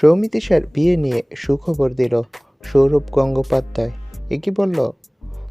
সৌমিতিশার বিয়ে নিয়ে সুখবর দিল সৌরভ গঙ্গোপাধ্যায়। এ কি বলল?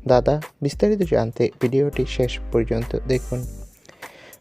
দাদা, বিস্তারিত জানতে ভিডিওটি শেষ পর্যন্ত দেখুন।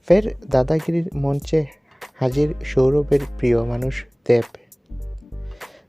ফের দাদাগিরির মঞ্চে হাজির সৌরভের প্রিয় মানুষ দেব।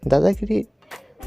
দাদাগিরি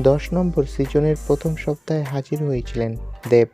দশ নম্বর সিজনের প্রথম সপ্তাহে হাজির হয়েছিলেন দেব।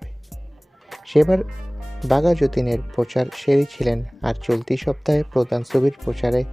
সেবার বাঘা যতীনের প্রচার সেরেছিলেন আর চলতি সপ্তাহে প্রধান ছবির প্রচারে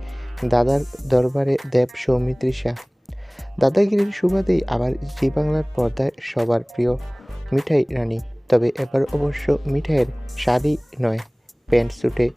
দাদার দরবারে দেব সৌমিত্রিষা দাদাগিরির সুবাদেই আবার জি বাংলার পর্দায় সবার প্রিয় মিঠাই রানী। তবে এবার অবশ্য মিঠাইয়ের শাড়ি নয়, প্যান্ট স্যুটে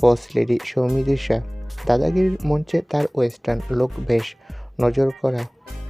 বস লেডি সৌমিত্রিষা দাদাগিরির মঞ্চে তার ওয়েস্টার্ন লোক বেশ নজর করা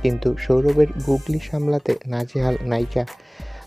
কিন্তু সৌরভের গুগলি সামলাতে নাজেহাল নায়িকা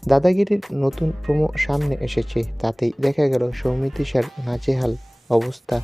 দাদাগিরির নতুন প্রোমো সামনে এসেছে, তাতেই দেখা গেল সৌমিত্রিষার নাজেহাল অবস্থা।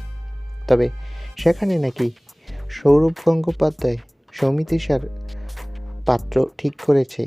তবে সেখানে নাকি সৌরভ গঙ্গোপাধ্যায় সৌমিত্রিষার পাত্র ঠিক করেছে।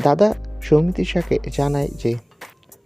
দাদা সৌমিত্রিষাকে জানায় যে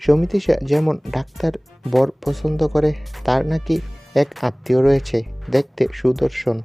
সৌমিত্রিষা যেমন ডাক্তার বর পছন্দ করে, তার নাকি এক আত্মীয় রয়েছে দেখতে সুদর্শন,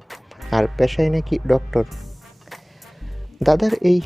আর পেশায় নাকি ডক্টর। দাদার এই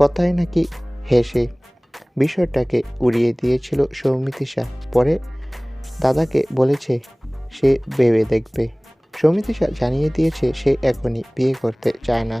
কথায় নাকি হেসে বিষয়টাকে উড়িয়ে দিয়েছিল সৌমিতিশা পরে দাদাকে বলেছে, সে ভেবে দেখবে। সৌমিতিশা জানিয়ে দিয়েছে, সে এখনই বিয়ে করতে চায় না।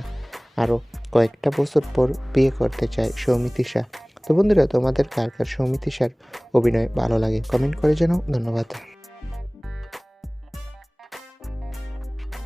আরও কয়েকটা বছর পর বিয়ে করতে চায় সৌমিতিশা তো বন্ধুরা, তোমাদের কার কার সৌমিতিশার অভিনয় ভালো লাগে, কমেন্ট করে জানাও। ধন্যবাদ।